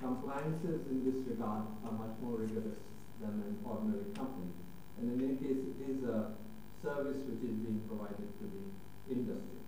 compliances in this regard are much more rigorous than an ordinary company. And in any case, it is a service which is being provided to the industry.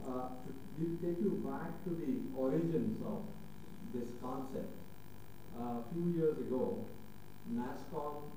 Uh, to take you back to the origins of this concept, uh, a few years ago, NASSCOM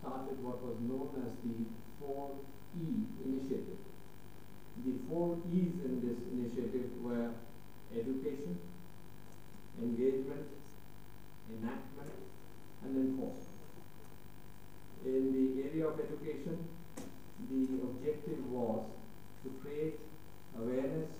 started what was known as the 4E initiative. The four E's in this initiative were education, engagement, enactment, and enforcement. In the area of education, the objective was to create awareness,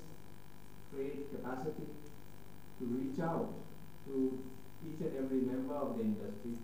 create capacity, to reach out to each and every member of the industry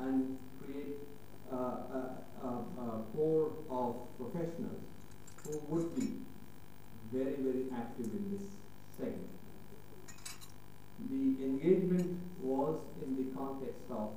and create a, a, a core of professionals who would be very, very active in this segment. The engagement was in the context of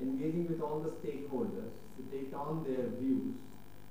engaging with all the stakeholders to take on their views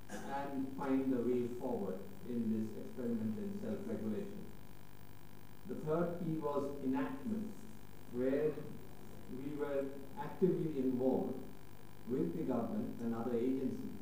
and find the way forward in this experiment in self-regulation. The third P was enactment, where we were actively involved with the government and other agencies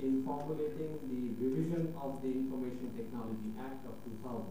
in formulating the revision of the Information Technology Act of 2000,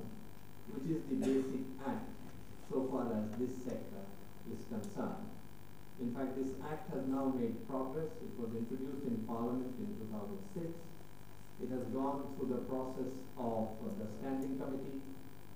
which is the basic act so far as this sector is concerned. In fact, this act has now made progress. It was introduced in Parliament in 2006. It has gone through the process of uh, the Standing Committee.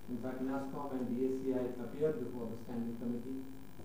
In fact, NASSCOM and DSCI appeared before the Standing Committee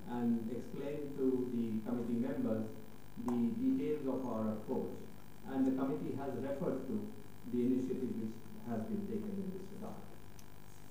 and explained to the committee members the details of our approach. And the committee has referred to the initiative which has been taken in this regard.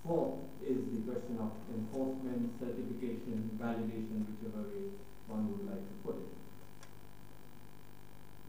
Fourth is the question of enforcement, certification, validation, whichever way one would like to put it.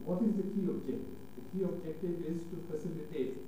What is the key objective? The key objective is to facilitate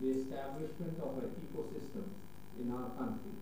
the establishment of an ecosystem in our country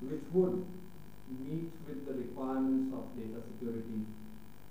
which would meet with the requirements of data security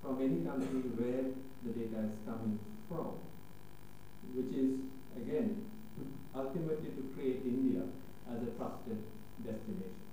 from any country where the data is coming from, which is, again, ultimately to create India as a trusted destination.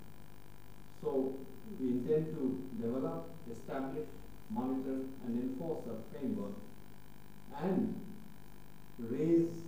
So we intend to develop, establish, monitor, and enforce a framework and raise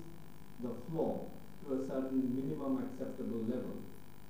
the floor to a certain minimum acceptable level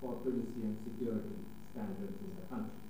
for privacy and security standards in the country.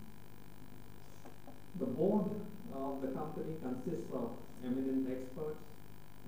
The board of the company consists of eminent experts.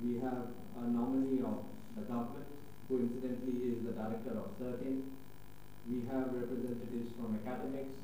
We have a nominee of the government, who incidentally is the director of CERT-In. We have representatives from academics,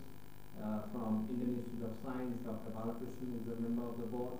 uh, from Indian Institute of Science, Dr. Balakrishnan is a member of the board.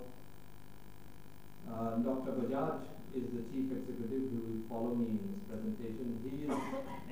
Uh, Dr. Bajaj is the chief executive who will follow me in this presentation. He is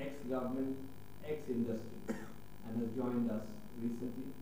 ex-government, ex-industry, and has joined us recently.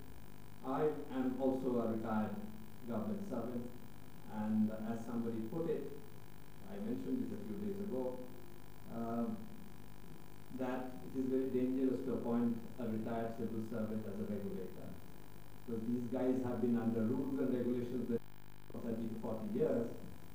I am also a retired government servant, and as somebody put it, I mentioned this a few days ago, uh, that it is very dangerous to appoint a retired civil servant as a regulator. Because these guys have been under rules and regulations for 30 to 40 years.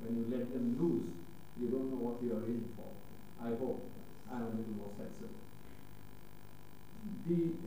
When you let them loose, you don't know what you are in for. I hope I'm a little more sensible. The,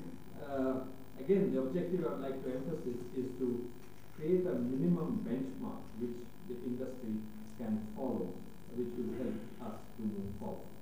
uh, again, the objective I'd like to emphasize is to create a minimum benchmark which the industry can follow, which will help us to move forward.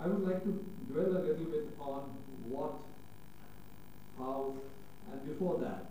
I would like to dwell a little bit on what, how, and before that,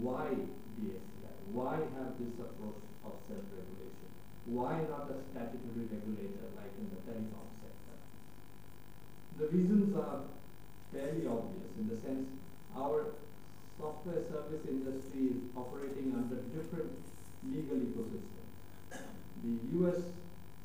why DSCI? Why have this approach of self-regulation? Why not a statutory regulator like in the telecom sector? The reasons are fairly obvious in the sense our software service industry is operating under different legal ecosystems. The US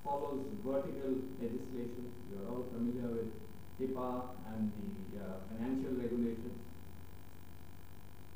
follows vertical legislation. You are all familiar with HIPAA and the uh, financial regulations.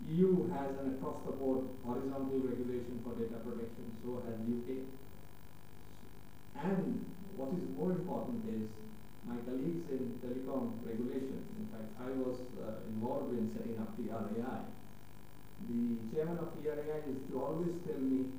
EU has an across-the-board horizontal regulation for data protection, so has UK. And what is more important is my colleagues in telecom regulation, in fact, I was uh, involved in setting up the TRAI. The chairman of TRAI used to always tell me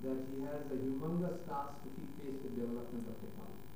that he has a humongous task to keep pace with development of technology.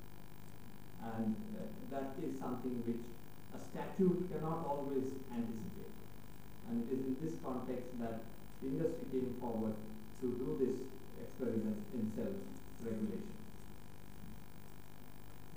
And uh, that is something which a statute cannot always anticipate. And it is in this context that industry came forward to do this experiment in self-regulation.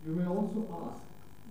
You may also ask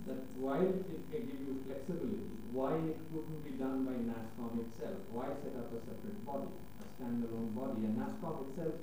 that while it may give you flexibility, why it couldn't be done by NASSCOM itself? Why set up a separate body, a standalone body? And NASSCOM itself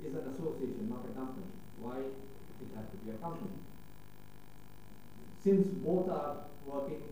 is an association, not a company. Why it has to be a company? Since both are working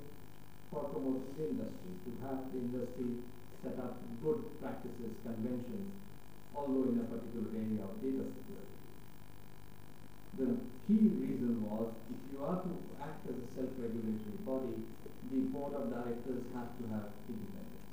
for promoting the industry, to have the industry set up good practices, conventions, although in a particular area of data security. The key reason was if you are to act as a self-regulatory body, the board of directors has to have independence.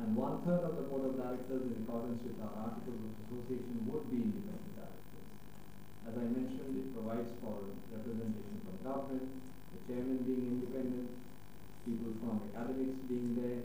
And one third of the board of directors in accordance with our articles of association would be independent directors. As I mentioned, it provides for representation from government, the chairman being independent, people from academics being there,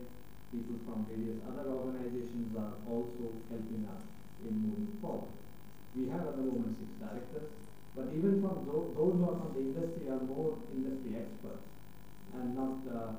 people from various other organizations are also helping us in moving forward. We have at the moment six directors, but even from those, those who are from the industry are more industry experts and not uh,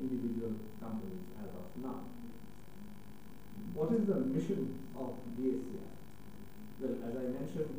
individual companies as of now. What is the mission of DSCI? Well, as I mentioned,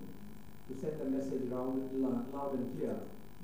to send a message loud, loud and clear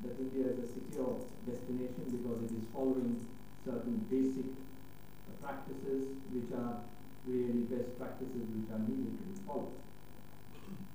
that India is a secure destination because it is following certain basic practices which are really best practices which are needed to be followed.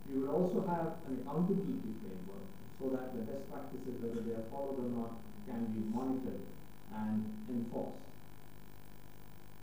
We will also have an accountability framework so that the best practices, whether they are followed or not, can be monitored and enforced.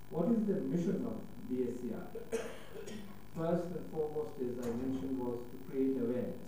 What is the mission of DSCI? First and foremost, as I mentioned, was to create awareness.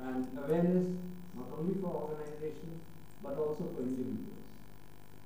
And awareness not only for organizations, but also for individuals.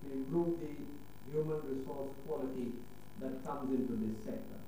To improve the human resource quality that comes into this sector.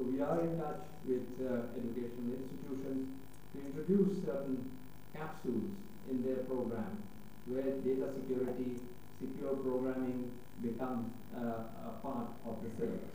So we are in touch with uh, educational institutions to introduce certain capsules in their program where data security, secure programming becomes uh, a part of the syllabus.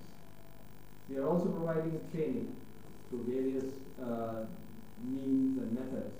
We are also providing training through various uh, means and methods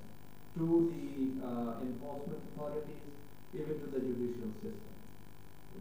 to the uh, enforcement authorities, even to the judicial system.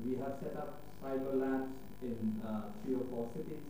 We have set up cyber labs in uh, three or four cities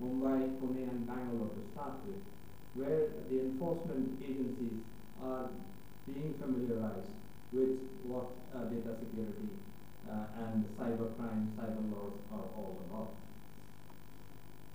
Mumbai, Pune, and Bangalore to start with, where the enforcement agencies are being familiarized with what uh, data security uh, and cyber crime, cyber laws are all about.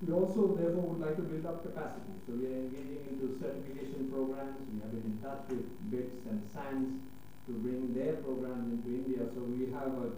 We also, therefore, would like to build up capacity. So we are engaging into certification programs. We have been in touch with BITS and SANS to bring their programs into India. So we have a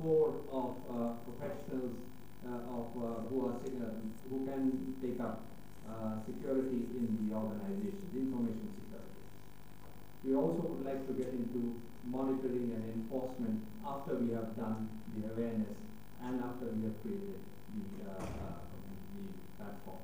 core of uh, professionals of uh, who are uh, who can take up security in the organization, information security. We also would like to get into monitoring and enforcement after we have done the awareness and after we have created the, uh, uh, the platform.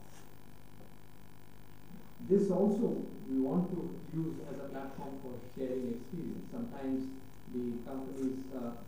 This also we want to use as a platform for sharing experience. Sometimes the companies uh,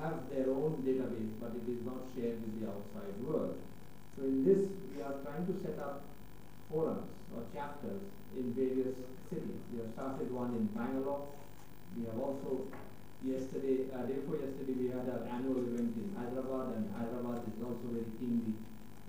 have their own database, but it is not shared with the outside world. So in this, we are trying to set up forums or chapters in various cities. We have started one in Bangalore. We have also yesterday, uh, day before yesterday, we had our annual event in Hyderabad, and Hyderabad is also very keenly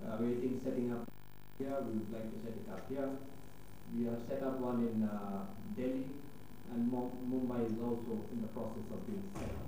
uh, waiting, setting up here. We would like to set it up here. We have set up one in uh, Delhi, and Mumbai is also in the process of being set up.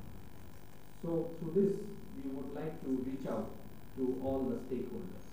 So through this, we would like to reach out to all the stakeholders.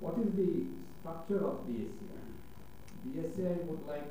What is the structure of? DSCI would like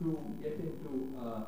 to get into a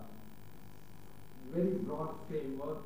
very broad framework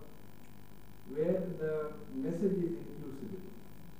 where the message is inclusivity.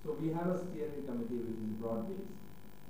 So we have a steering committee which is broad-based.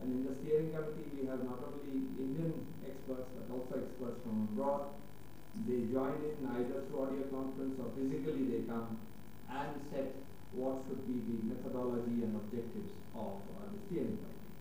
And in the steering committee, we have not only Indian experts, but also experts from abroad, they join in either through audio conference or physically they come and set what should be the methodology and objectives of uh, the steering committee.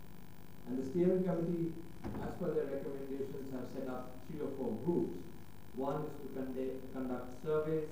And the steering committee, as per their recommendations, have set up three or four groups. One is to conduct surveys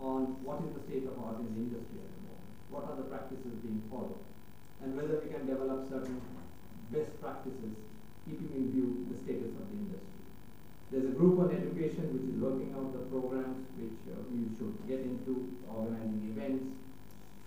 on what is the state of art in the industry at the moment, what are the practices being followed, and whether we can develop certain best practices keeping in view the status of the industry. There's a group on education which is working out the programs which uh, we should get into, organizing events.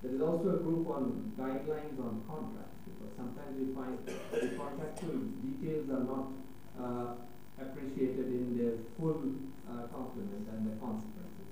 There is also a group on guidelines on contracts because sometimes we find the contractual details are not uh, appreciated in their full uh, complement and the consequences.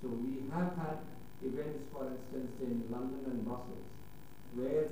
So we have had events, for instance, in London and Brussels, where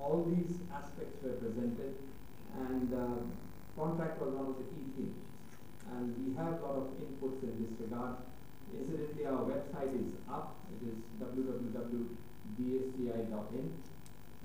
all these aspects were presented and uh, contract was one of the key themes and we have a lot of inputs in this regard. Incidentally, our website is up. It is www.dsci.in,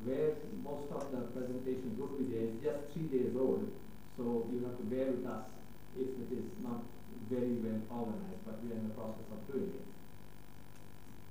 where most of the presentations would be there. It's just three days old, so you have to bear with us if it is not very well organized, but we are in the process of doing it.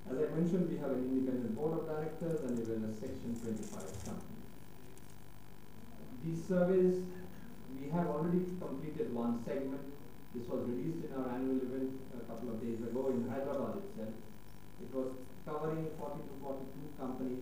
As I mentioned, we have an independent board of directors and we are a section 25 company. These surveys, we have already completed one segment this was released in our annual event a couple of days ago in Hyderabad itself. It was covering 40 to 42 companies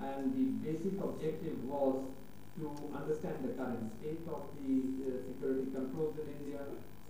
and the basic objective was to understand the current state of the uh, security controls in India,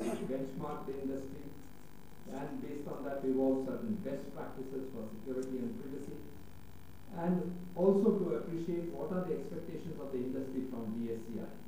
benchmark the industry, and based on that evolve certain best practices for security and privacy, and also to appreciate what are the expectations of the industry from DSCI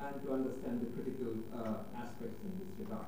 and to understand the critical uh, aspects in this regard.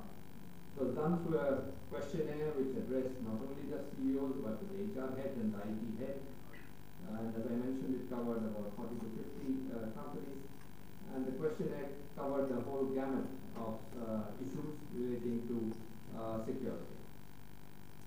It was done through a questionnaire which addressed not only the CEOs but the HR head and the IT head. And as I mentioned, it covered about 40 to 50 uh, companies. And the questionnaire covered the whole gamut of uh, issues relating to uh, security.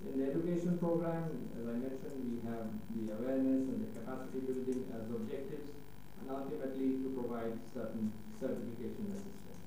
In the education program, as I mentioned, we have the awareness and the capacity building as objectives ultimately to provide certain certification assistance.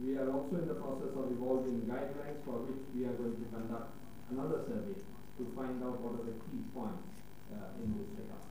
We are also in the process of evolving guidelines for which we are going to conduct another survey to find out what are the key points uh, in this regard.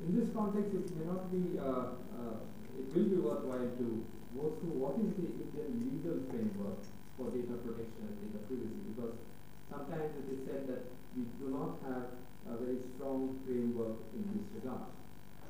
In this context, it may not be, uh, uh, it will be worthwhile to go through what is the Indian legal framework for data protection and data privacy because sometimes it is said that we do not have a very strong framework in this regard.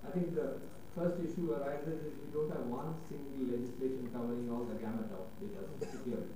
I think the first issue arises is we don't have one single legislation covering all the gamut of data security.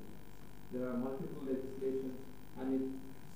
There are multiple legislations and it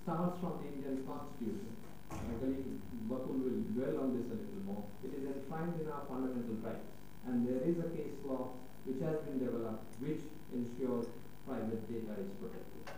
starts from the Indian constitution. My colleague Bakul will dwell on this a little more. It is enshrined in our fundamental rights and there is a case law which has been developed which ensures private data is protected.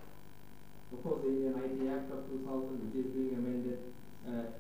Of course, the Indian IT Act of 2000, which is being amended, uh,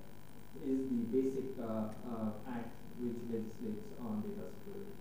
is the basic uh, uh, act which legislates on data security.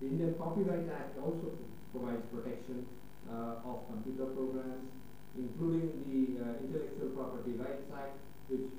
The Indian Copyright Act also provides protection uh, of computer programs, including the Intellectual Property Rights Act, which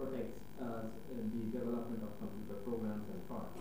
protects the development of computer programs and products.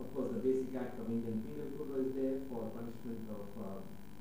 Of course, the Basic Act of Indian Penal Code is there for punishment of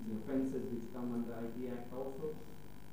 the offences which come under IT Act also.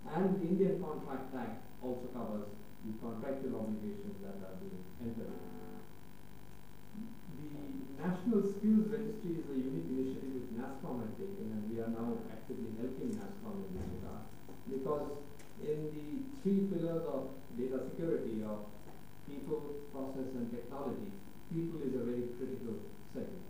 And the Indian Contract Act also covers the contractual obligations that are being entered the National Skills Registry is a unique initiative which NASSCOM has taken and we are now actively helping NASSCOM in this regard because in the three pillars of data security of people, process and technology, people is a very critical segment.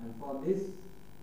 And for this,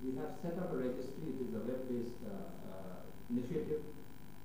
we have set up a registry, it is a web-based uh, uh, initiative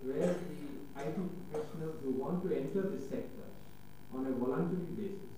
where the IT professionals who want to enter this sector on a voluntary basis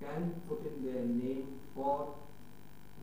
can put in their name for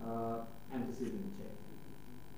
uh, antecedent check,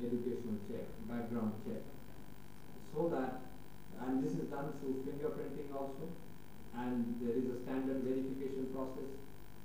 educational check, background check, so that, and this is done through fingerprinting also, and there is a standard verification process.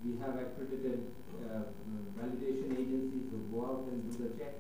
We have accredited uh, validation agencies who go out and do the check.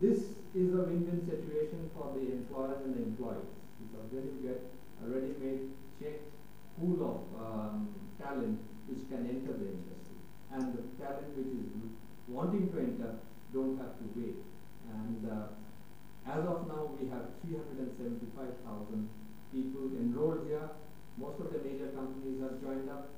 This is a win-win situation for the employers and the employees because when you get a ready-made check pool of um, talent, which can enter the industry. And the talent which is wanting to enter don't have to wait. And uh, as of now, we have 375,000 people enrolled here. Most of the major companies have joined up.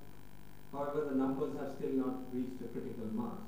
However, the numbers have still not reached a critical mass.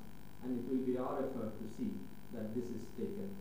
And it will be our effort to see that this is taken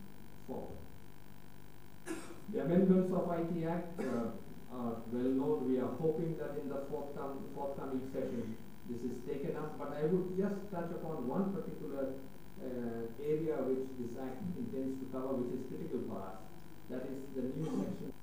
The amendments of IT Act uh, are well known. We are hoping that in the forthcoming, forthcoming session, this is taken up, but I would just touch upon one particular uh, area which this act intends to cover, which is critical for us. That is the new section.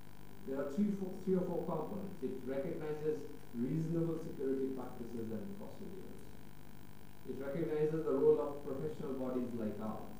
There are three, four, three or four components. It recognizes reasonable security practices and procedures. It recognizes the role of professional bodies like ours.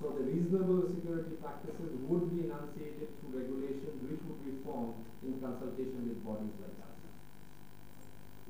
So the reasonable security practices would be enunciated through regulations which would be formed in consultation with bodies like us.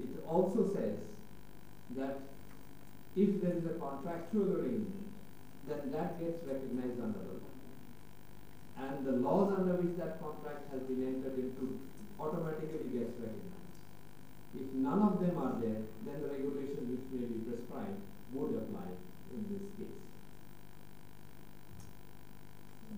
It also says that if there is a contractual arrangement, then that gets recognized under the law. And the laws under which that contract has been entered into automatically gets recognized. If none of them are there, then the regulation which may be prescribed would apply in this case.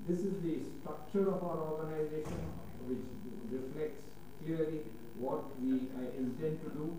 This is the structure of our organization, which reflects clearly what we uh, intend to do.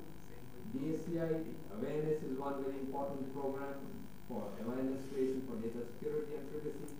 DSCI awareness is one very important program for awareness creation for data security and privacy.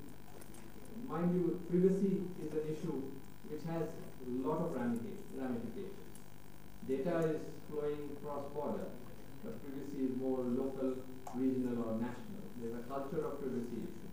Mind you, privacy is an issue which has a lot of ramifications. Data is flowing cross-border, but privacy is more local, regional or national. There's a culture of privacy issue.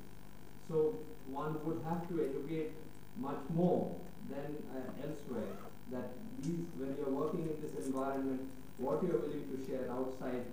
So one would have to educate much more than uh, elsewhere that these, when you're working in this environment, what you're willing to share outside,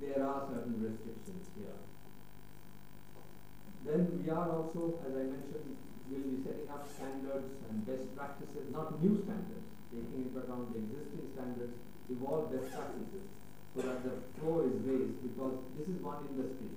there are certain restrictions here. Then we are also, as I mentioned, will be setting up standards and best practices, not new standards, taking into account the existing standards, evolve best practices so that the floor is raised because this is one industry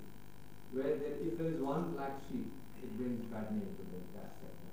where there, if there is one black sheep, it brings bad name to the entire sector.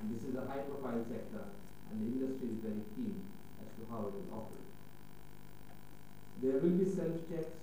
And this is a high profile sector and the industry is very keen as to how it will operate. There will be self-checks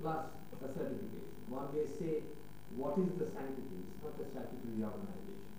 plus a certification. One may say, what is the sanctity? It's not a statutory organization.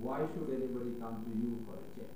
Why should anybody come to you for a check?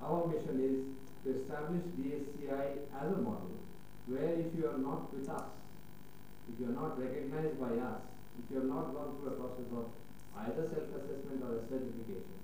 Our mission is to establish DSCI as a model where if you are not with us, if you are not recognized by us, if you have not gone through a process of either self-assessment or a certification,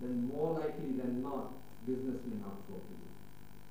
then more likely than not, business may not go to you.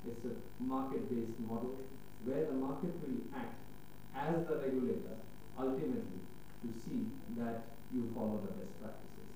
It's a market-based model where the market will act as the regulator ultimately to see that you follow the best practices.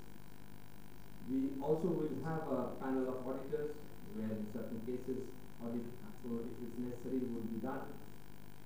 We also will have a panel of auditors where in certain cases audit, or if it's necessary, will be done.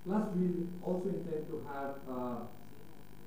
Plus, we also intend to have a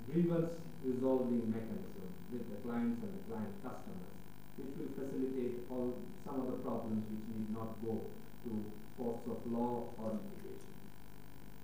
grievance resolving mechanism with the clients and the client customers, which will facilitate all some of the problems which need not go to courts of law or litigation.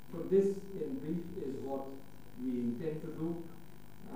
So this in brief is what we intend to do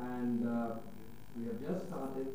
and uh, we have just started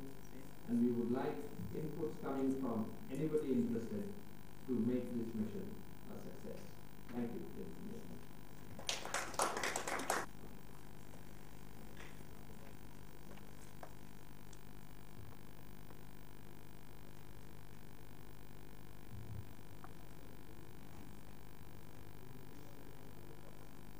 and we would like inputs coming from anybody interested to make this mission a success. Thank you.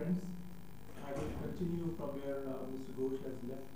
Friends. I will continue from where uh, Mr. Ghosh has left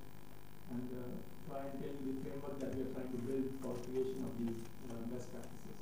and uh, try and tell you the framework that we are trying to build for creation of these uh, best practices.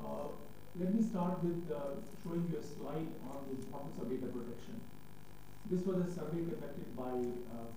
Uh, let me start with uh, showing you a slide on the importance of data protection. This was a survey conducted by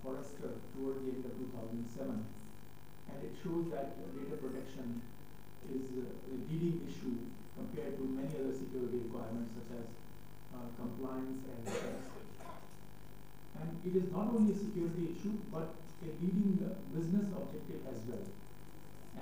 Forrester toward the end of 2007 and it shows that data protection is a leading issue compared to many other security requirements such as compliance and trust. And it is not only a security issue, but a leading uh, business objective as well,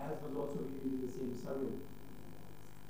as was also revealed in the same survey.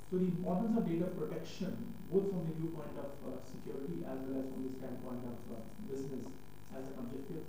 So the importance of data protection, both from the viewpoint of uh, security as well as from the standpoint of uh, business as an objective,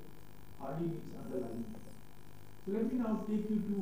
hardly needs underlining. So let me now take you to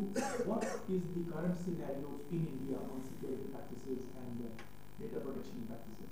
what is the current scenario in India on security practices and uh, data protection practices.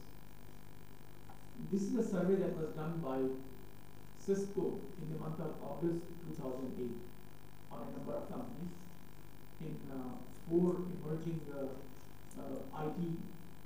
This is a survey that was done by Cisco in the month of August 2008 on a number of companies in uh, four emerging uh, uh, IT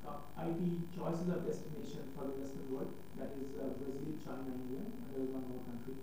IT choices of destination for the Western world. That is uh, Brazil, China, India, and there is one more country.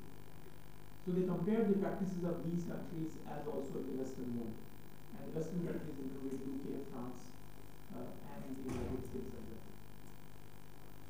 So they compared the practices of these countries as also the Western world. and the Western countries including UK, France, uh, and the United States.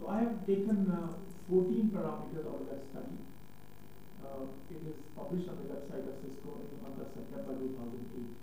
So I have taken uh, 14 parameters out of that study. Uh, it is published on the website of Cisco in the month of September 2008.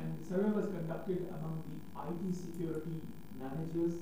And the survey was conducted among the IT security managers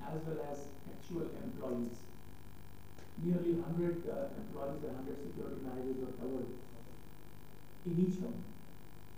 as well as actual employees. Nearly 100 uh, employees and 100 security managers were covered in each company.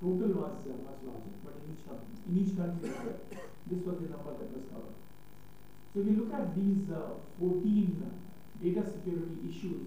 Total was uh, much larger, but in each company, in each country, this was the number that was covered. So if you look at these uh, 14 data security issues,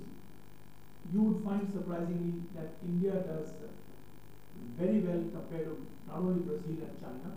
you would find surprisingly that India does very well compared to not only Brazil and China,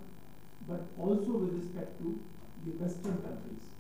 but also with respect to the Western countries.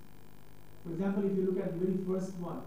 For example, if you look at the very first one,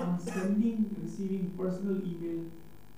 on sending, receiving personal email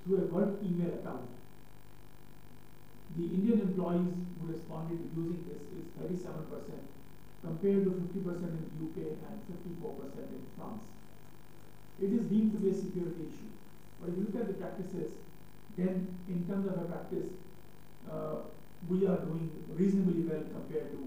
through a work email account, the Indian employees who responded using this is 37% compared to 50% in UK and 54% in France. It is deemed to be a security issue. But if you look at the practices, then in terms of a practice, uh, we are doing reasonably well compared to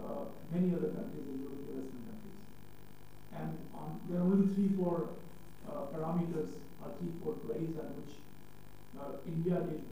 uh, many other countries, including the Western countries. And um, there are only three, four uh, parameters or three, four queries on which uh, India did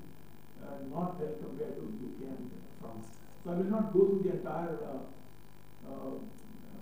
uh, not well compared to UK and France. So I will not go through the entire uh,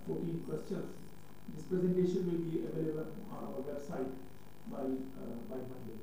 14 questions. This presentation will be available on our website by, uh, by Monday.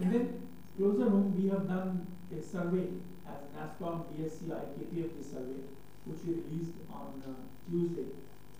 and then closer home, we have done a survey as NASSCOM DSCI KPMG survey, which we released on uh, Tuesday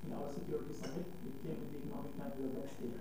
in our security summit. It came in the Economic Times the Wednesday.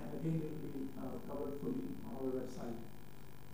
And again, it will be uh, covered fully on our website.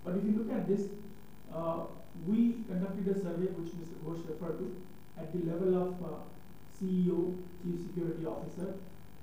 But if you look at this, uh, we conducted a survey which Mr. Ghosh referred to at the level of uh, CEO, Chief Security Officer,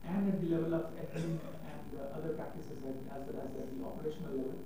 and at the level of admin and uh, other practices as, as well as at the operational level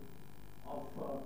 of uh,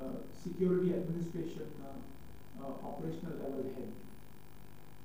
uh, security administration uh, operational level head.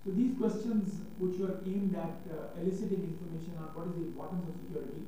So these questions which were aimed at eliciting information on what is the importance of security,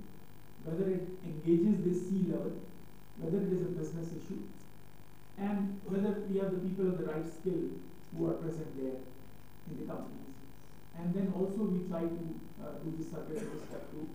whether it engages the C level, whether it is a business issue, and whether we have the people of the right skill who are present there in the companies. And then also we try to uh, do the survey with respect to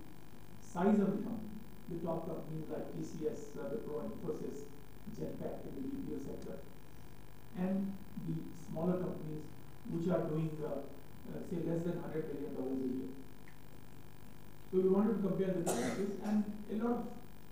size of the company. The top companies like TCS, uh, Wipro, Infosys, Genpact in the BPO sector, and the smaller companies which are doing uh, uh, say less than $100 million a year. So we wanted to compare the practices and a lot of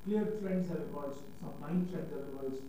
clear trends have emerged, some nine trends have emerged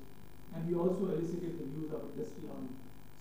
and we also elicited the views of industry on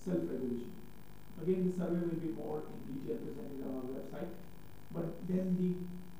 self-regulation. Again, the survey will be more in detail presented on our website, but then the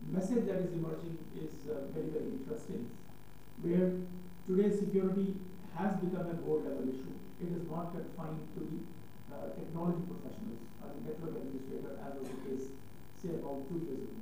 message that is emerging is uh, very, very interesting, where today security has become a board level issue. It is not confined to the uh, technology professionals or the network administrator as was the case, say, about two years ago.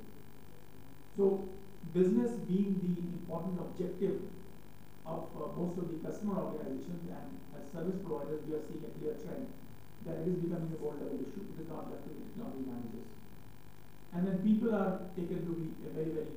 So, business being the important objective of uh, most of the customer organizations and as service providers, we are seeing a clear trend that it is becoming a board level issue. It is not left to the technology managers. And then people are taken to be a very, very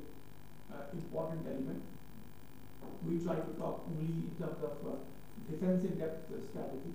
uh, important element. We try to talk only in terms of uh, defense in depth strategy,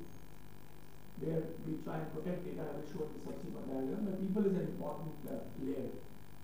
where we try and protect data. I will show in the subsequent diagram. But people is an important uh, layer,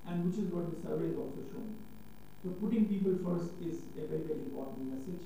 and which is what the survey is also showing. So putting people first is a very, very important message.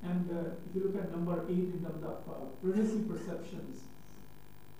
And uh, if you look at number eight in terms of uh, privacy perceptions,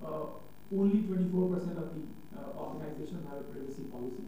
uh, only 24% of the uh, organizations have a privacy policy,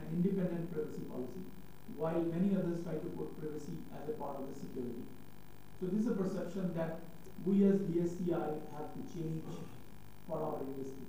an independent privacy policy, while many others try to put privacy as a part of the security. So this is a perception that we as DSCI have to change for our industry.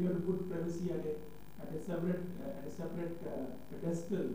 We have to put privacy at a at a separate, uh, a separate uh, pedestal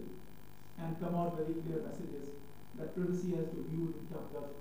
and come out very clear messages that privacy has to view in terms of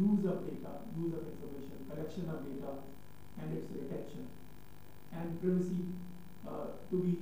use of data, use of information, collection of data, and its retention. And privacy uh, to be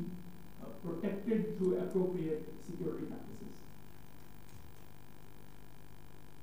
uh, protected through appropriate security practices.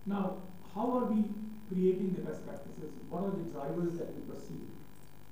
Now, how are we creating the best practices? What are the drivers that we perceive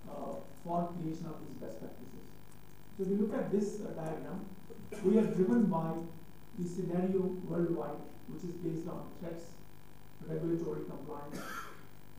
uh, for creation of these best practices? So if you look at this uh, diagram, we are driven by the scenario worldwide, which is based on threats, regulatory compliance,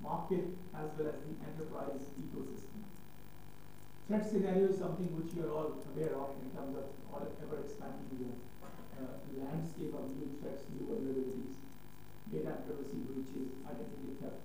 market, as well as the enterprise ecosystem. Threat scenario is something which we are all aware of in terms of ever expanding uh, landscape of new threats, new vulnerabilities, data privacy breaches, identity theft.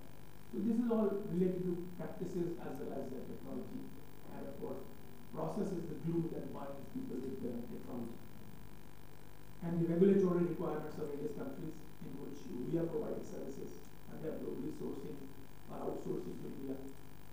So this is all related to practices as well as the technology. And of course, process is the glue that binds people with the technology. And the regulatory requirements of various countries in which we are providing services and they are globally sourcing or outsourcing to India.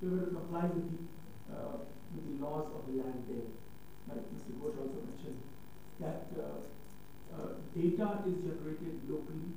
We were to comply with the, uh, with the laws of the land there. Like Mr. Ghosh also mentioned, that uh, uh, data is generated locally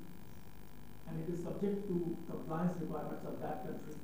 and it is subject to compliance requirements of that country,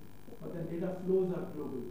but then data flows are global.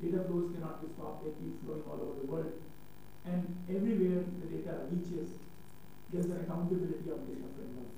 Data flows cannot be stopped, they keep flowing all over the world. And everywhere the data reaches, there's an accountability of data framework.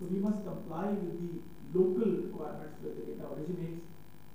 So we must comply with the local requirements where the data originates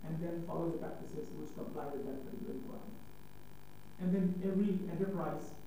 and then follow the practices which comply with that particular requirement. And then every enterprise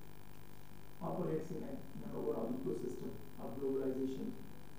operates in, an overall ecosystem of globalization,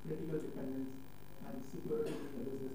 critical dependence, and security in the business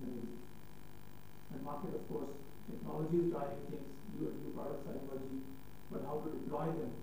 And market, of course, technology is driving things, new and new products are emerging, but how to deploy them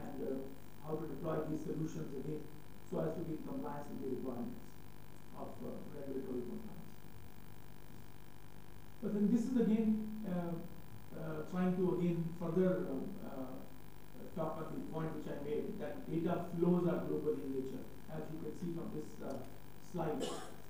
and uh, how to deploy these solutions again so as to be in compliance with the requirements of uh, regulatory compliance. But then this is again uh, uh trying to again further um, uh, talk on the point which I made, that data flows are global in nature. As you can see from this uh, slide,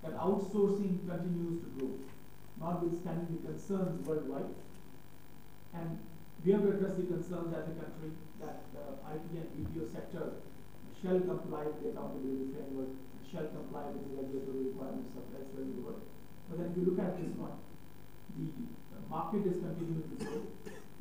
that outsourcing continues to grow, notwithstanding the concerns worldwide. And we have to address the concerns as a country that the IT and BPO sector shall comply with the accountability framework, shall comply with the regulatory requirements of the world. But then if you look at this one, the market is continuing to grow.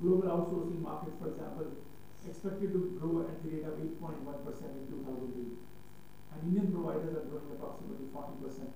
Global outsourcing market, for example, expected to grow at the rate of 8.1% in 2008. And Indian providers are growing approximately 40%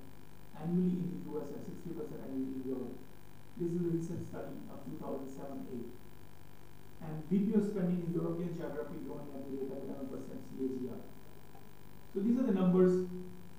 annually in the US and 60% annually in Europe. This is a recent study of 2007-8. And BPO spending in European geography growing at the rate of 11% CAGR. So these are the numbers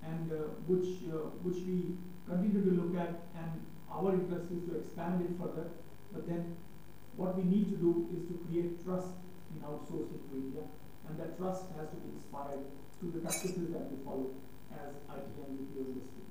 and uh, which uh, which we continue to look at and our interest is to expand it further. But then what we need to do is to create trust in outsourcing to India, and that trust has to be inspired through the practices that we follow as IT and BPO industry.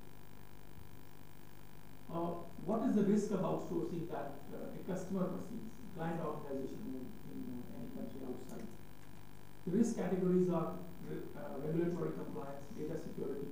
Uh, what is the risk of outsourcing that uh, a customer perceives, client organization in, in uh, any country outside? The risk categories are uh, regulatory compliance, data security,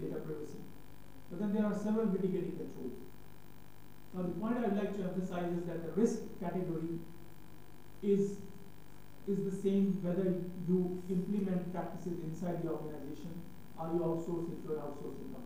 data privacy. But then there are several mitigating controls. Now the point I'd like to emphasize is that the risk category is is the same whether you implement practices inside the organization or you outsource it to an outsourcing company.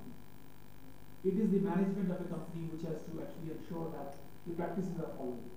It is the management of a company which has to actually ensure that the practices are followed.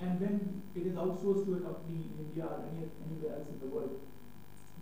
And when it is outsourced to a company in India or any, anywhere else in the world,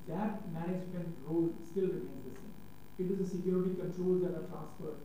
that management role still remains the same. It is the security controls that are transferred,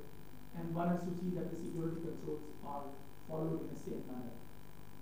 and one has to see that the security controls are followed in the same manner.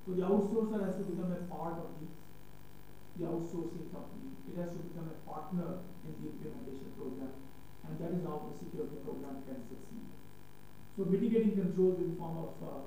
So the outsourcer has to become a part of the the outsourcing company. It has to become a partner in the implementation program, and that is how the security program can succeed. So mitigating controls in the form of uh,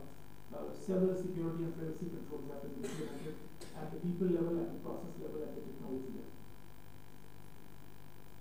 uh, several security and privacy controls have to be implemented at the people level, at the process level, at the technology level.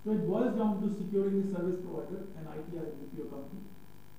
So it boils down to securing the service provider, and IT or BPO company,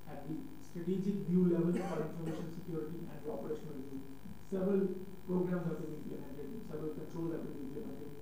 at the strategic view level for information security and the operational view. Several programs have been implemented, several controls have been be implemented,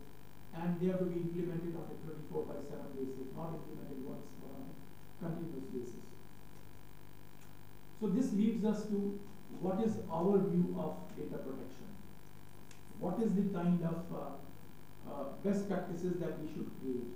and they have to be implemented on a 24 by 7 basis, not implemented once but on a continuous basis. So this leads us to what is our view of data protection? What is the kind of uh, uh, best practices that we should create?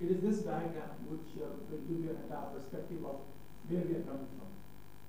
It is this diagram which uh, will give you an entire perspective of where we are coming from.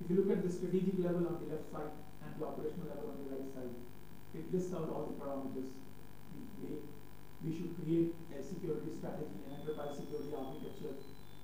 If you look at the strategic level on the left side, and the operational level on the right side. It lists out all the parameters. We, we should create a security strategy, an enterprise security architecture,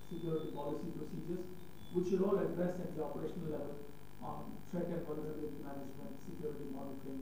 security policy procedures, which should all address at the operational level on threat and vulnerability management, security monitoring,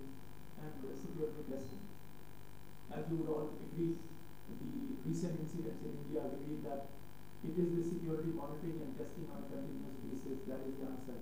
and uh, security testing. As you would all agree, the recent incidents in India reveal that it is the security monitoring and testing on a continuous basis that is the answer,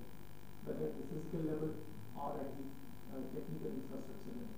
whether at the physical level or at the uh, technical infrastructure level.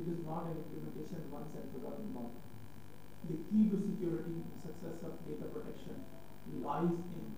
It is not an implementation once and forgotten about. The key to security and success of data protection lies in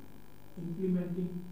implementing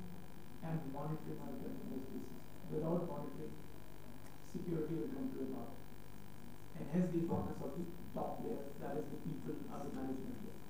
and monitoring on a continuous. Without monitoring, security will come to a naught. And hence the importance of the top layer, that is the people of the management layer.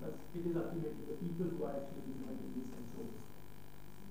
Because it is ultimately the people who are actually implementing these controls.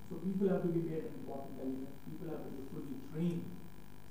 So people have to be made an important element, people have to be fully trained,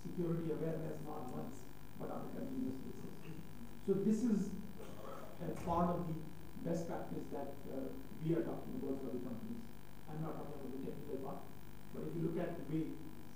security awareness not once, but on a continuous basis. So this is a part of the best practice that uh, we are talking about for the companies. I'm not talking about the technical part, but if you look at the way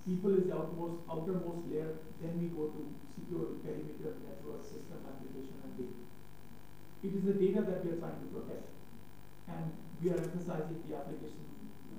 people is the outmost, outermost layer, then we go to secure perimeter, network, system, application, and data. It is the data that we are trying to protect, and we are emphasizing the application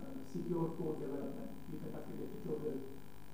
uh, secure code development. We conducted a tutorial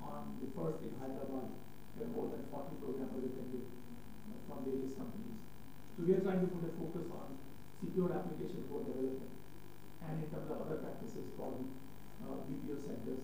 on the first in Hyderabad, There are more than 40 programs programmers attended uh, from various companies. So we are trying to put a focus on secure application code development and in terms of other practices the uh, centers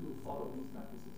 to follow these practices.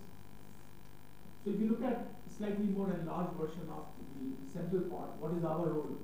So if you look at slightly more enlarged version of the central part, what is our role?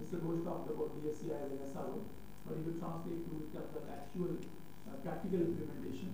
Mr. Ghosh talked about DSCI as an SRO, but if you translate to of actual uh, practical implementation,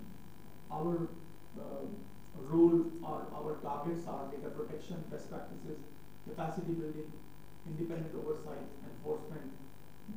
our role or our targets are data protection, best practices, capacity building, independent oversight, enforcement,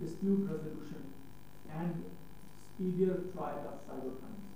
dispute resolution, and speedier trial of cyber crimes.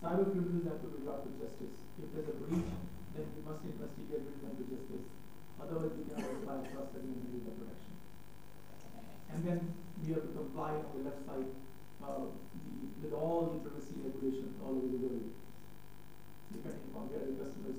Cyber criminals have to be brought to justice. If there's a breach, then we must investigate, bring them to justice. Otherwise, we cannot apply trust against data protection. And then we have to comply on the left side uh, the, with all the privacy regulations all over the world, depending on the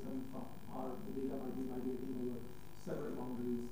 coming from, or the data might be migrating over several boundaries.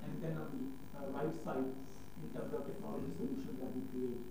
And then on the uh, right side, in terms of technology solutions that we create.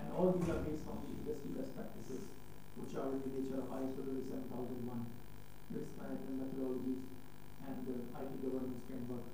And all these are based on the industry best practices, which are in the nature of ISO 27001, risk management methodologies, and the IT governance framework,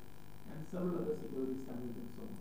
and several other security standards and so on.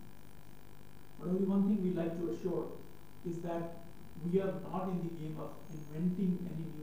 But only one thing we'd like to assure is that we are not in the game of inventing any.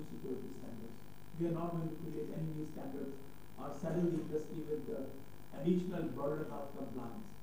We are not going to create any new standards or saddle the industry with the additional burden of compliance.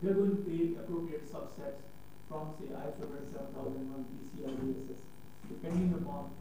We are going to create appropriate subsets from say ISO 27001, PCI DSS, depending upon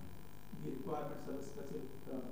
the requirements of a specific uh,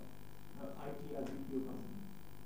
uh, IT or BPO company.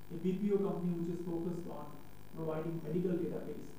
A BPO company which is focused on providing medical database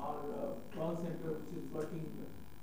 or uh, call center which is working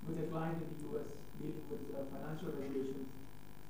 with a client in the US dealing with uh, financial regulations.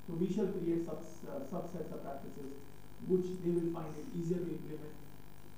So we shall create subs, uh, subsets of practices which they will find it easier to implement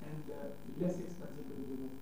and uh, less expensive to implement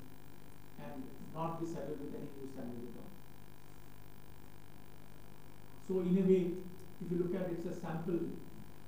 and not be saddled with any new standard at all. So in a way, if you look at it, it's a sample,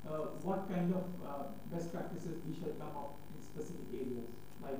uh, what kind of uh, best practices we shall come up in specific areas like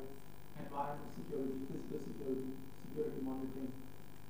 environment security, physical security, security monitoring,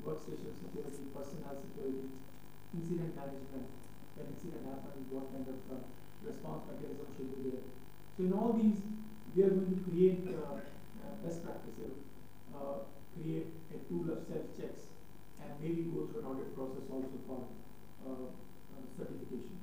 workstation security, personnel security, incident management, when incident happens, what kind of uh, response mechanism should be there. So in all these, we are going to create uh, uh, best practices, uh, create a tool of self-checks, and maybe go through an audit process also for uh, certification.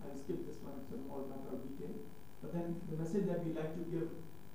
I'll skip this one, it's a more matter of detail. But then the message that we like to give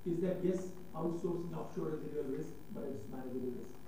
is that yes, outsourcing offshore is a real risk, but it's manageable risk.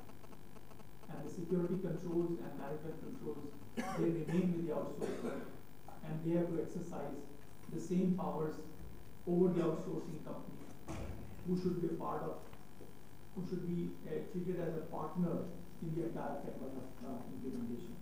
And the security controls and management controls, they remain with the outsourcer, and they have to exercise the same powers over the outsourcing company, who should be a part of, who should be uh, treated as a partner in the entire network of uh, implementation.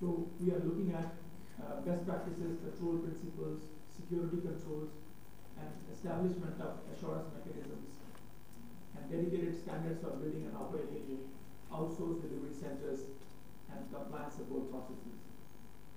So we are looking at uh, best practices, control principles, security controls, and establishment of assurance mechanisms, and dedicated standards for building and operating outsourced delivery centers, and compliance support processes.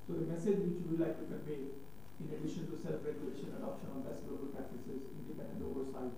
So the message which we would like to convey, in addition to self-regulation, adoption of best global practices, independent oversight,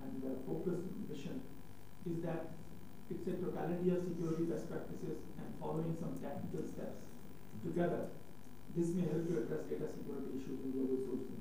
and uh, focused mission, is that it's a totality of security best practices and following some tactical steps together. This may help to address data security issues in global sourcing.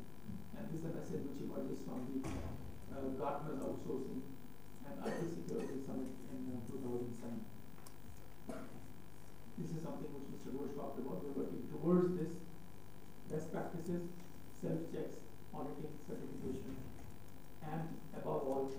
And this is a message which emerges from the Gartner's outsourcing and IT security summit in uh, 2007. This is something which Mr. Ghosh talked about. We're working towards this best practices, self-checks, auditing, certification, and above all,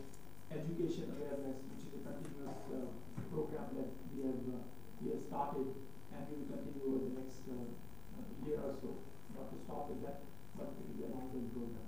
education awareness, which is a continuous uh, program that we have uh, we have started and we will continue over the next uh, uh, year or so. Not to stop with that, but it will be an ongoing program.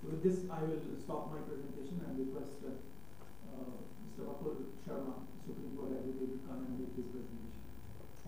So with this, I will stop my presentation and request uh, uh, Mr. Vakul Sharma, Supreme Court Advocate, to come and make his presentation.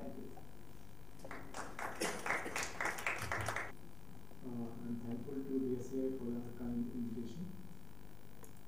Uh, I'm thankful to the SAI for their kind invitation.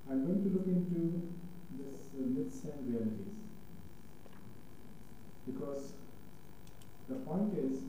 I'm going to look into this uh, myths and realities. Because the point is,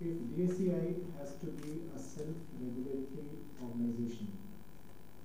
if DSCI has to be a self-regulatory organization,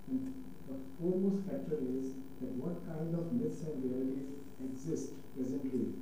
and the foremost factor is that what kind of myths and realities exist presently,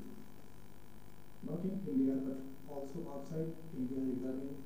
not in India, but also outside India regarding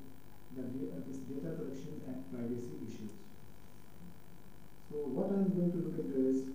the uh, this data protection and privacy issues. So what I'm going to look into is,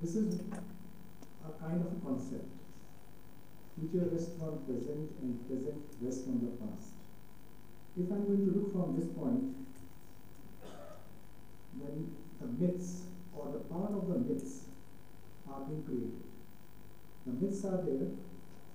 this is a kind of a concept. Future rests on present and present rests on the past. If I'm going to look from this point, then the myths or the part of the myths are being created. The myths are there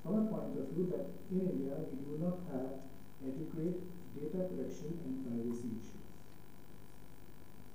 from a point of view that in India we do not have adequate data collection and privacy issues.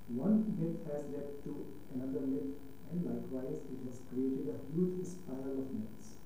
One myth has led to another myth and likewise it has created a huge spiral of myths.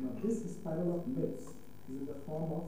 Now this spiral of myths is in the form of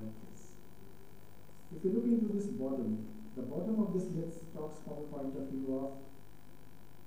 like this. If you look into this bottom, the bottom of this myth talks from a point of view of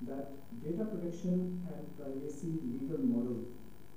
that data protection and privacy legal model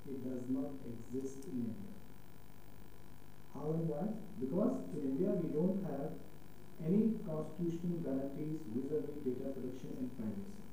it does not exist in India. How and why? Because in India we don't have any constitutional guarantees vis-a-vis data protection and privacy.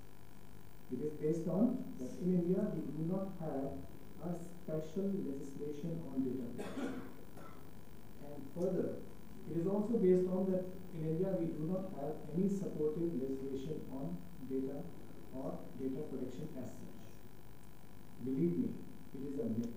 It is based on that in India we do not have a special legislation on data protection. And further, it is also based on that in India we do not have any supportive legislation on data or data protection as such. Believe me, it is a myth.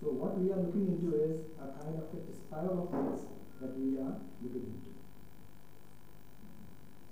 So what we are looking into is a kind of a spiral of myths that we are looking into.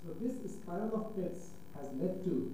So this spiral of myths has led to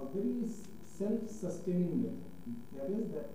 a very self-sustaining myth. That is that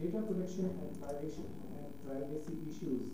data protection and privacy and privacy issues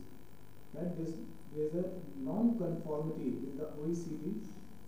that there's, a non-conformity with the OECD,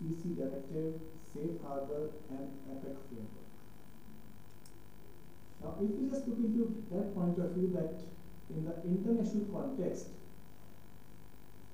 EC directive, safe harbor and APEC framework. Now, if we just look into that point of view that in the international context,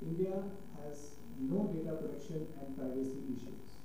India has no data protection and privacy issues.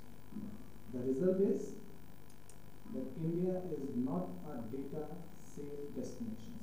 The result is that India is not a data safe destination.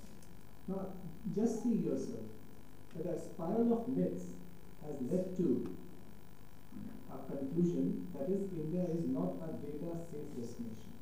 Now, just see yourself that a spiral of myths has led to a conclusion that is India is not a data safe destination.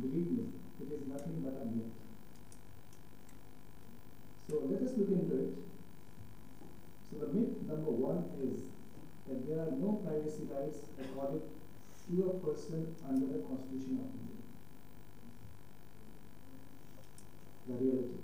Believe me, it is nothing but a myth. So let us look into it. So the myth number one is that there are no privacy rights accorded to a person under the Constitution of India. The reality.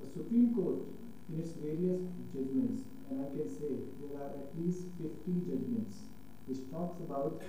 The Supreme Court, in its various judgments, and I can say there are at least 50 judgments which talks about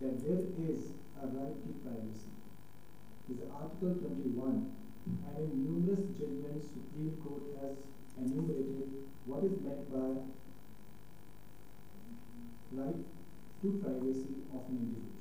that there is a right to privacy. This Is Article 21, and in numerous judgments, Supreme Court has enumerated what is meant by right to privacy of an individual.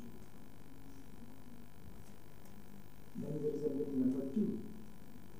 Then there is a myth number two,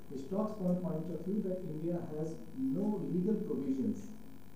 which talks from a point of view that India has no legal provisions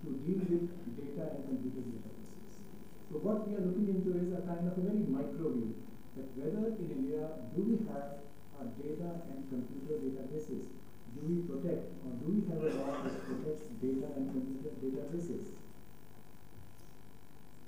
to deal with data and computer databases. So what we are looking into is a kind of a very micro view, that whether in India do we have a data and computer databases, do we protect or do we have a law that protects data and computer databases?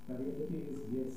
The reality is yes.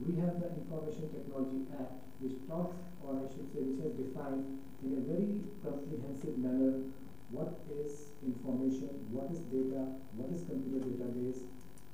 We have the Information Technology Act which talks, or I should say, which has defined in a very comprehensive manner what is information, what is data, what is computer database,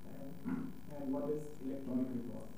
and, and what is electronic record.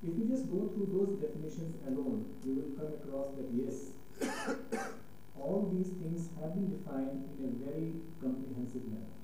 If you just go through those definitions alone, you will come across that yes, all these things have been defined in a very comprehensive manner.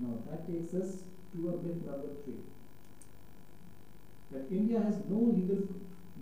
Now that takes us to a myth number three. That India has no legal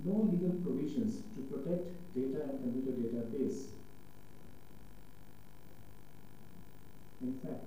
no legal provisions to protect data and computer database. In fact,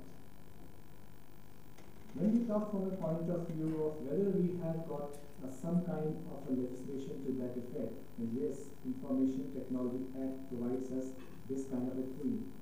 when we talk from a point of view of whether we have got uh, some kind of a legislation to that effect, and yes, Information Technology Act provides us this kind of a thing.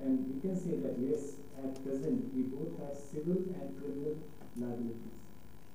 And we can say that yes, at present we both have civil and criminal liabilities.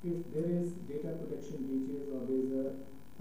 If there is data protection breaches or there is a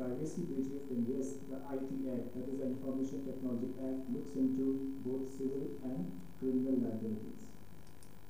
privacy breaches, then yes, the IT Act, that is the Information Technology Act, looks into both civil and criminal liabilities.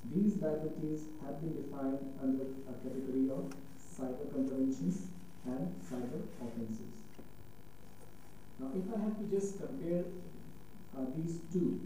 These liabilities have been defined under a category of cyber contraventions and cyber offenses. Now, if I have to just compare uh, these two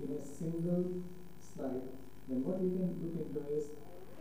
in a single slide, then what we can look into is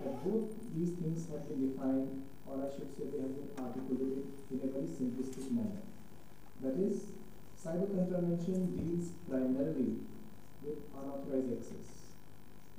that both these things have been defined or I should say they have been articulated in a very simplistic manner. That is, cyber contravention deals primarily with unauthorized access,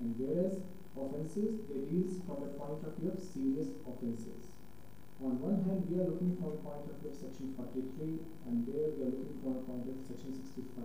and whereas offences, they deals from a point of view of serious offences. On one hand, we are looking from a point of view of section 43, and there we are looking from a point of section 65.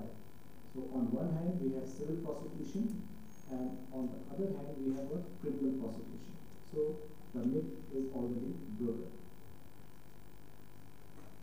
So on one hand, we have civil prosecution, and on the other hand, we have a criminal prosecution. So the myth is already broken.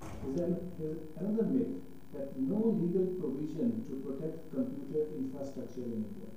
Is There is another myth that no legal provision to protect computer infrastructure in India.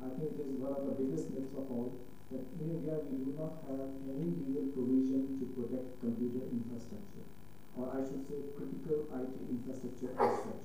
I think it is one of the biggest myths of all that in India we do not have any legal provision to protect computer infrastructure, or I should say critical IT infrastructure as such.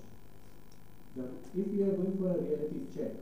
That if we are going for a reality check,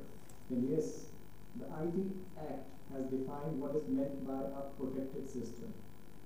then yes, the IT Act has defined what is meant by a protected system.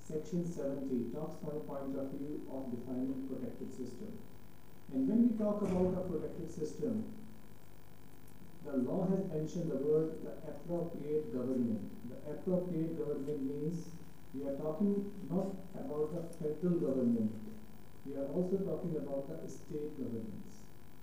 Section 70 talks from a point of view of defining protected system. And when we talk about a protective system, the law has mentioned the word the appropriate government. The appropriate government means we are talking not about the federal government. We are also talking about the state governments.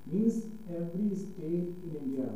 Means every state in India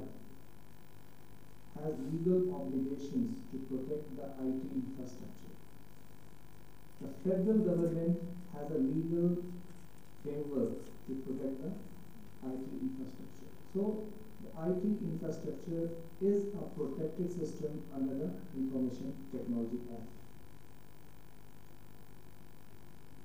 has legal obligations to protect the IT infrastructure. The federal government has a legal framework to protect the IT infrastructure. So, the IT infrastructure is a protected system under the Information Technology Act.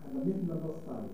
And the myth number five,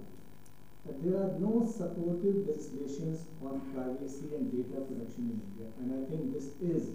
that there are no supportive legislations on privacy and data protection in India. And I think this is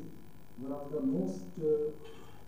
one of the most uh,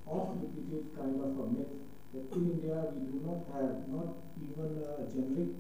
oft repeated kind of a myth that in India we do not have not even a generic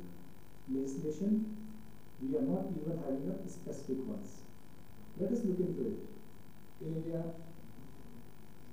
legislation, we are not even having a specific ones. Let us look into it. In India,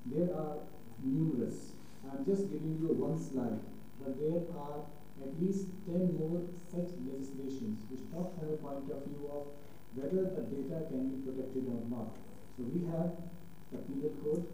there are numerous. I am just giving you one slide, but there are at least 10 more such legislations which talk from a point of view of whether the data can be protected or not. So we have the Penal Code,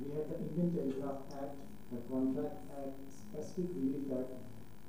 we have the Indian Telegraph Act, the Contract Act, Specific Relief Act,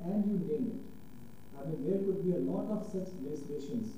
and you name it. I mean, there could be a lot of such legislations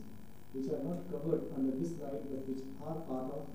which are not covered under this slide, but which are part of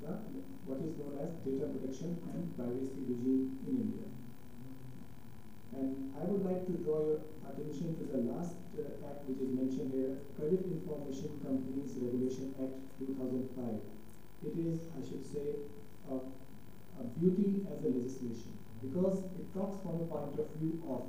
the what is known as data protection and privacy regime in India. And I would like to draw your attention to the last uh, act which is mentioned here, Credit Information Companies Regulation Act 2005 it is, I should say, a, a beauty as a legislation because it talks from a point of view of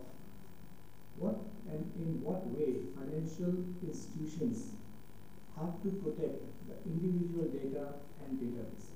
what and in what way financial institutions have to protect the individual data and databases.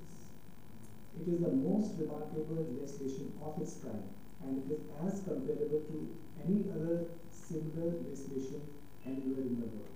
It is the most remarkable legislation of its kind and it is as comparable to any other similar legislation anywhere in the world.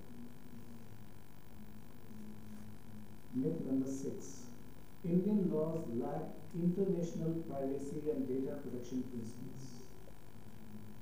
Myth number six. Indian laws lack international privacy and data protection principles.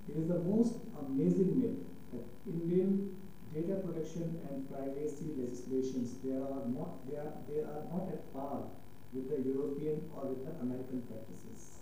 It is the most amazing myth that Indian data protection and privacy legislations, they are not, they are, they are not at par with the European or with the American practices.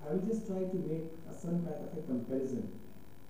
I will just try to make a, some kind of a comparison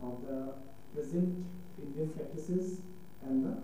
of the present Indian practices and the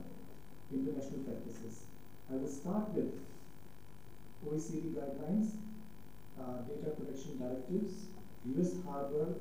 international practices. I will start with OECD guidelines, uh, data protection directives, US Harbor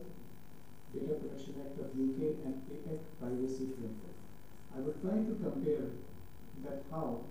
Data Protection Act of UK and APEC Privacy Framework. I will try to compare that how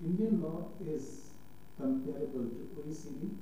Indian law is comparable to OECD,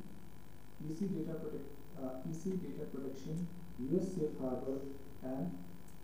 EC data uh, EC data protection, US Safe Harbor, and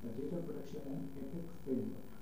the data protection and APEC framework.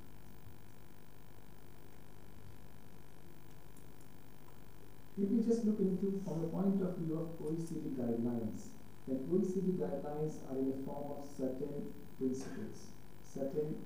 If we just look into from the point of view of OECD guidelines, then OECD guidelines are in the form of certain principles, certain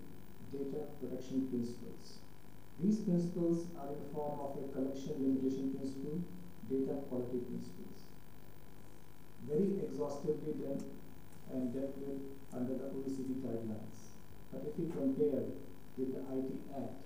data protection principles. These principles are in the form of a collection limitation principle, data quality principles. Very exhaustively done and dealt with under the OECD guidelines. But if we compare with the IT Act,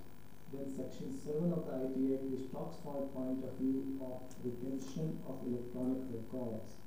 then section 7 of the IT Act, which talks from a point of view of retention of electronic records,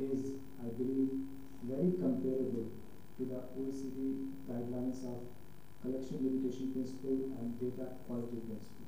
is, I believe, very comparable to the OECD guidelines of collection limitation principle and data quality principle.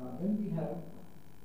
Uh, then we have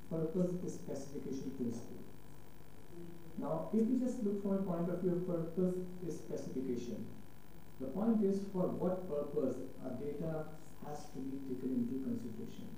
purpose specification principle. Now, if we just look from a point of view of purpose specification, the point is for what purpose a data has to be taken into consideration.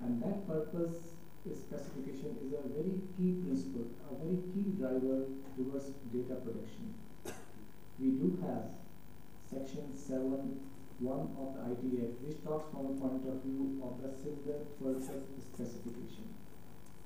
And that purpose specification is a very key principle, a very key driver towards data protection. We do have section 7 1 of the IT Act, which talks from a point of view of the single purpose specification.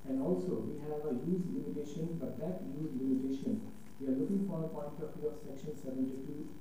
And also, we have a use limitation, but that use limitation, we are looking from a point of view of section 72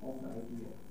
of the IT Act.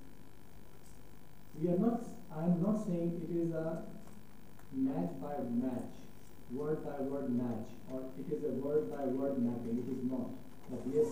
We are not, I am not saying it is a match by match, word by word match, or it is a word by word mapping, it is not. But yes,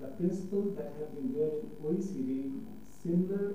the principles that have been there in OECD, similar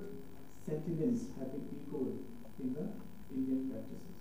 sentiments have been echoed in the Indian practices.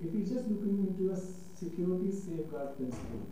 If we just looking into a security safeguard principle,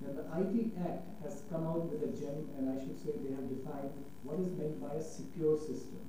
then the IT Act has come out with a gem, and I should say they have defined what is meant by a secure system.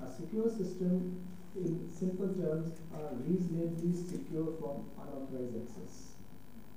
A secure system, in simple terms, are reasonably secure from unauthorized access.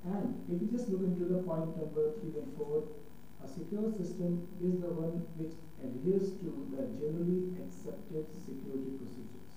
And if you just look into the point number three and four, a secure system is the one which adheres to the generally accepted security procedures.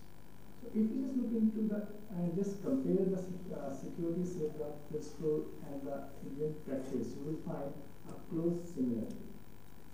So if you just look into the and just compare the uh, security safeguard principle and the Indian practice, you will find a close similarity.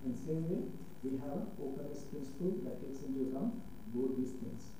In same way, we have an openness principle that takes into account both these things.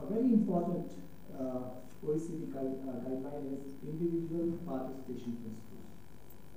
A very important uh, OECD uh, guideline is individual participation principle.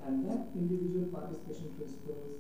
And that individual participation principle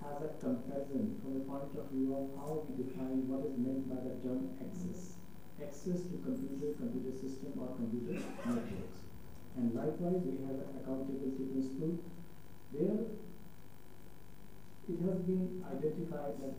has a comparison from the point of view of how we define what is meant by the term access. Access to computer, computer system or computer networks. And likewise, we have an accountability principle. There, it has been identified that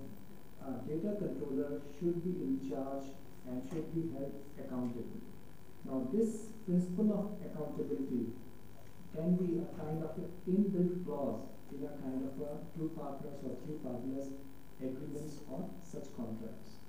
a data controller should be in charge and should be held accountable. Now, this principle of accountability can be a kind of an inbuilt clause in a kind of a two partners or three partners agreements or such contracts.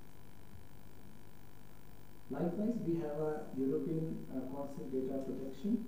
Likewise, we have a European uh, Council data protection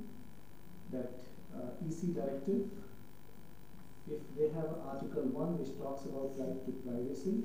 that uh, EC directive. If they have Article 1 which talks about right to privacy,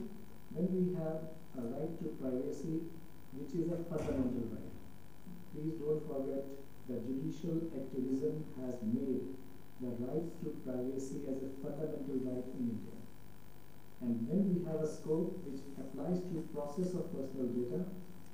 then we have a right to privacy which is a fundamental right. Please don't forget that judicial activism has made the right to privacy as a fundamental right in India. And then we have a scope which applies to process of personal data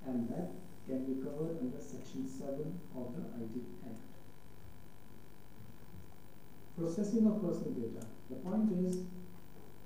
and that can be covered under section 7 of the IT Act. Processing of personal data. The point is,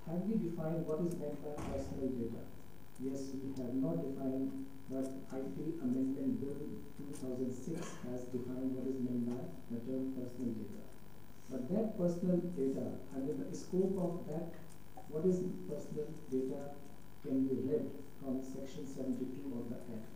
have we defined what is meant by personal data? Yes, we have not defined, but IT Amendment Bill 2006 has defined what is meant by the term personal data. But that personal data, I mean, the scope of that, what is personal data can be read from section seventy-two of the Act.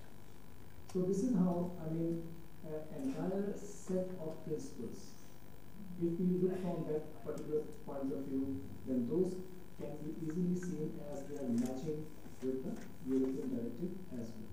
So this is how, I mean, an entire set of principles. If we look from that particular point of view, then those can be easily seen as they are matching with the European directive as well.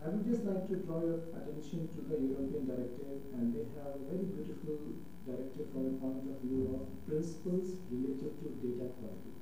I would just like to draw your attention to the European directive and they have a very beautiful directive from the point of view of principles related to data quality.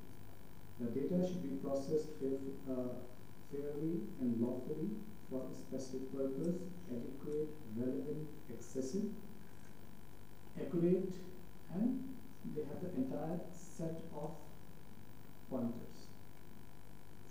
The data should be processed uh, fairly and lawfully for a specific purpose, adequate, relevant, excessive, accurate, and they have the entire set of pointers.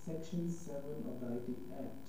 Section 7 of the IT Act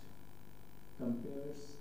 compares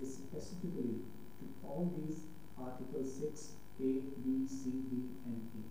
specifically to all these Article 6, A, B, C, D, and E.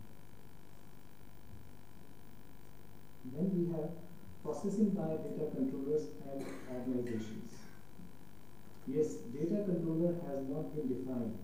Then we have processing by data controllers and organizations. Yes, data controller has not been defined,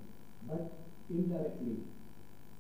but indirectly,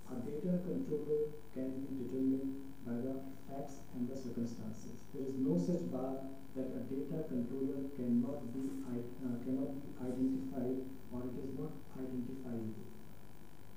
a data controller can be determined by the facts and the circumstances. There is no such bar that a data controller cannot be uh, cannot be identified or it is not identifiable.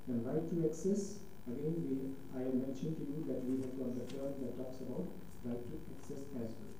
The right to access, again, we I have mentioned to you that we have got the term that talks about right to access as well.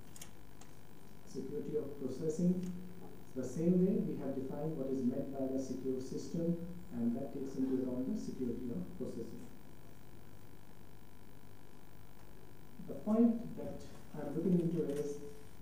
Security of processing, the same way we have defined what is meant by the secure system and that takes into account the security of processing. The point that I'm looking into is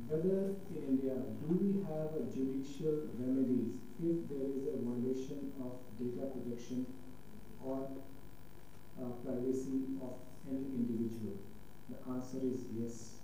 whether in India do we have a judicial remedies if there is a violation of data protection or uh, privacy of any individual? The answer is yes.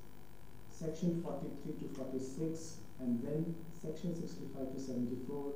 Section 43 to 46 and then section 65 to 74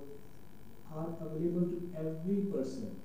are available to every person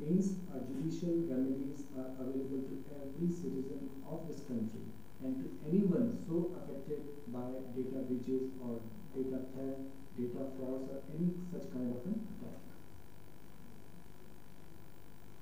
means our judicial remedies are available to every citizen of this country and to anyone so affected by data breaches or data theft, data frauds or any such kind of an attack.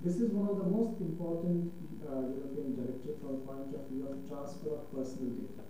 This is one of the most important uh, European directive from the point of view of transfer of personal data.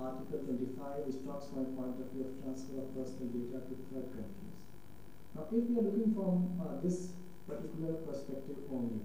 Article 25 is talks from a point of view of transfer of personal data to third countries. Now, if we are looking from uh, this particular perspective only,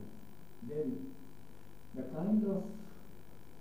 then the kind of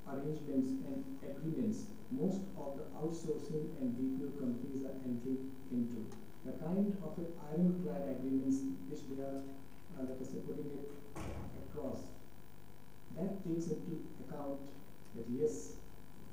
arrangements and agreements most of the outsourcing and BPO companies are entering into. The kind of ironclad agreements which they are, uh, like I said, putting it across, that takes into account that yes,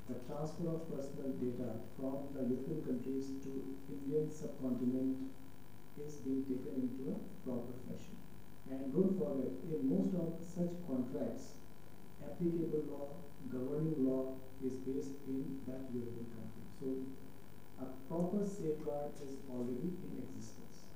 the transfer of personal data from the European countries to Indian subcontinent is being taken into a proper fashion. And don't forget, in most of such contracts, applicable law, governing law is based in that European country. So a proper safeguard is already in existence.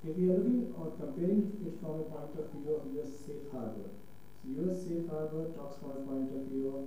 If we are looking or comparing it from a point of view of US safe harbor, so US safe harbor talks from a point of view of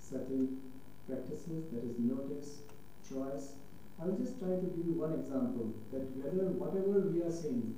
certain practices, that is notice, choice, I'll just try to give you one example that whether whatever we are saying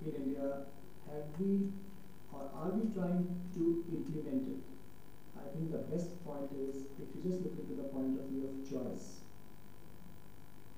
in India, have we or are we trying to implement it? I think the best point is if you just look into the point of view of choice.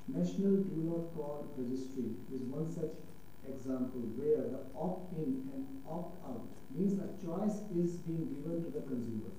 National Do Not Call Registry is one such example where the opt-in and opt-out means a choice is being given to the consumer.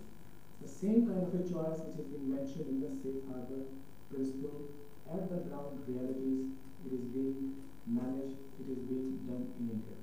The same kind of a choice which has been mentioned in the safe harbor principle at the ground realities, it is being managed, it is being done in India.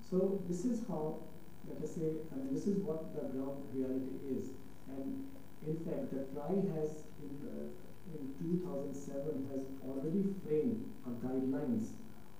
So this is how, let us say, I mean, this is what the ground reality is. And in fact, the TRAI has, in, uh, in 2007, has already framed a guidelines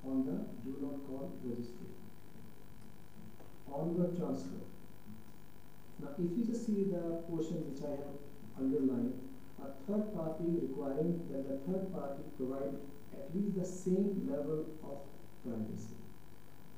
on the do not call registry, on the transfer. Now, if you just see the portion which I have underlined, a third party requiring that the third party provide at least the same level of privacy.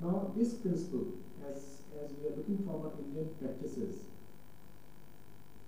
Now, this principle, as, as we are looking from our Indian practices,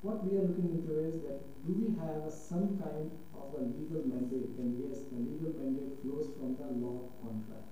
what we are looking into is that do we have some kind of a legal mandate? And yes, the legal mandate flows from the law contract.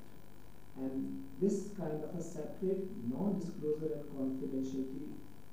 And this kind of a separate non-disclosure and confidentiality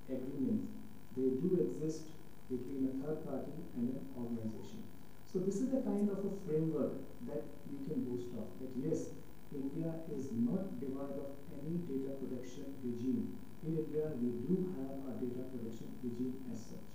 agreement, they do exist between a third party and an organization. So this is the kind of a framework that we can boast of, that yes, India is not devoid of any data protection regime. In India, we do have a data protection regime as such.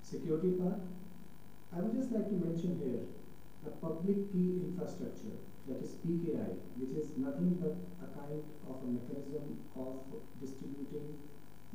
Security part, I would just like to mention here the public key infrastructure, that is PKI, which is nothing but a kind of a mechanism of distributing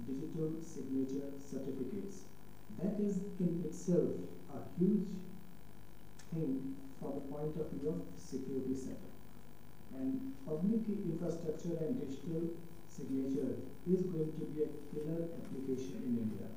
digital signature certificates. That is in itself a huge thing from the point of view of security sector. And public infrastructure and digital signature is going to be a killer application in India.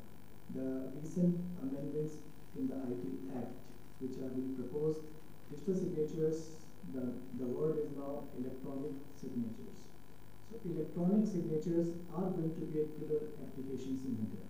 The recent amendments in the IT Act, which are being proposed, digital signatures, the, the word is now electronic signatures. Electronic signatures are going to be a killer applications in India.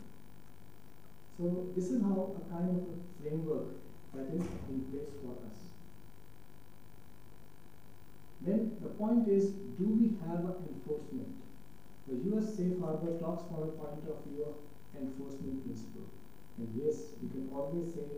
So this is how a kind of a framework that is in place for us. Then the point is, do we have an enforcement? The US Safe Harbor talks from a point of view of enforcement principle. And yes, we can always say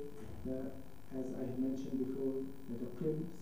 that, as I mentioned before, that a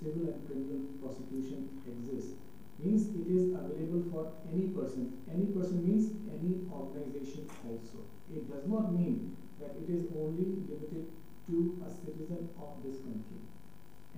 civil and criminal prosecution exists. Means it is available for any person. Any person means any organization also. It does not mean that it is only limited to a citizen of this country.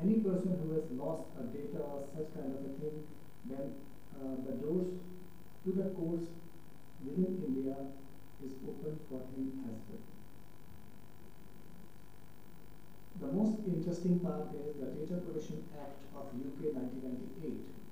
Any person who has lost a data or such kind of a thing, then uh, the doors to the courts within India is open for him as well. The most interesting part is the Data Protection Act of UK 1998.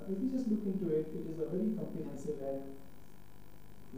Now, if you just look into it, it is a very comprehensive act.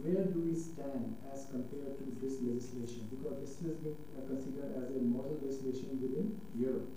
Where do we stand as compared to this legislation? Because this is being uh, considered as a model legislation within Europe.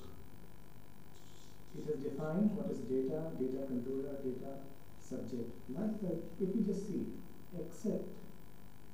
It has defined what is data, data controller, data subject. Like that, if you just see, except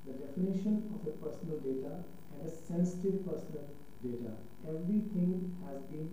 the definition of a personal data and a sensitive personal data. Everything has been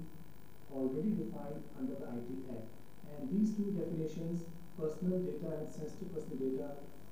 already defined under the IT Act. And these two definitions, personal data and sensitive personal data,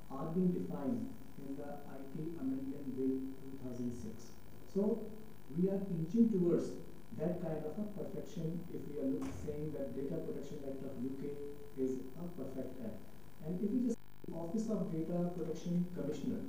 are being defined in the IT Amendment Bill 2006. So we are inching towards that kind of a perfection if we are saying that Data Protection Act of UK is a perfect act. And if we just Office of Data Protection Commissioner,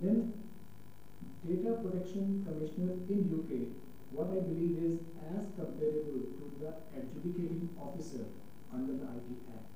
then Data Protection Commissioner in UK, what I believe is as comparable to the adjudicating officer under the IT Act.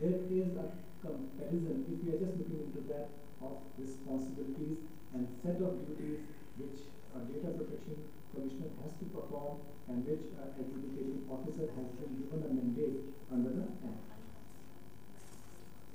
There is a comparison, if we are just looking into that, of responsibilities and set of duties which a data protection commissioner has to perform and which an adjudicating officer has been given a mandate under the Act.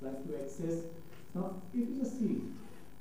Like to access. Now, if you just see,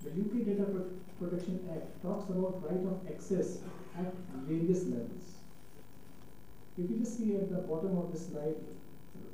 the UK Data Pro Protection Act talks about right of access at various levels. If you just see at the bottom of the slide,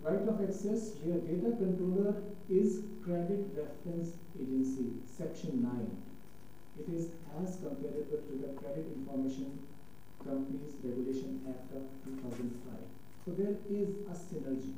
right of access where data controller is credit reference agency, section 9. It is as comparable to the Credit Information Companies Regulation Act of 2005. So there is a synergy.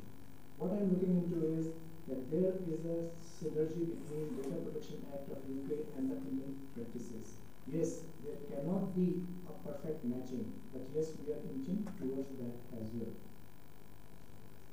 What I'm looking into is that there is a synergy between Data Protection Act of UK and the Indian practices. Yes, there cannot be a perfect matching, but yes, we are inching towards that as well.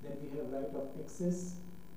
Then we have right of access,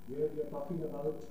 where we are talking about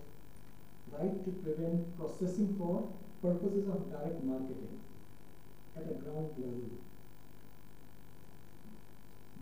right to prevent processing for purposes of direct marketing at a ground level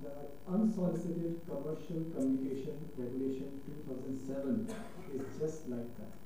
the Unsolicited Commercial Communication Regulation 2007 is just like that.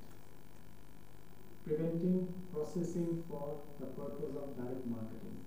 Preventing processing for the purpose of direct marketing.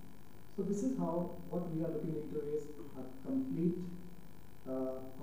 So this is how what we are looking into is a complete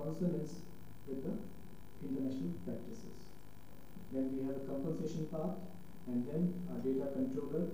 consonance with the international practices. Then we have a compensation part and then a data controller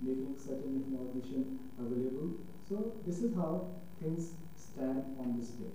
making certain information available. So this is how things stand on this day.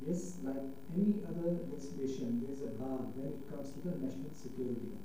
Yes, like any other legislation, there is a bar when it comes to the national security.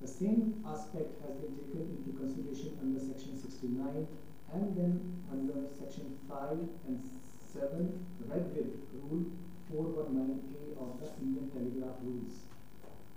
The same aspect has been taken into consideration under section 69 and then under section 5 and 7 read with Rule 419A of the Indian Telegraph Rules.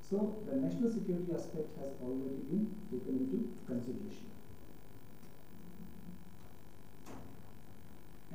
So the national security aspect has already been taken into consideration.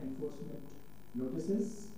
Enforcement notices,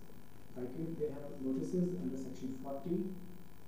like if they have notices under section forty,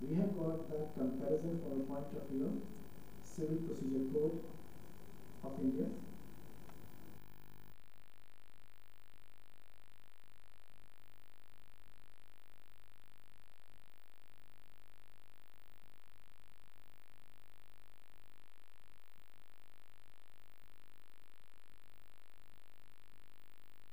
we have got the comparison from a point of view of Civil Procedure Code of India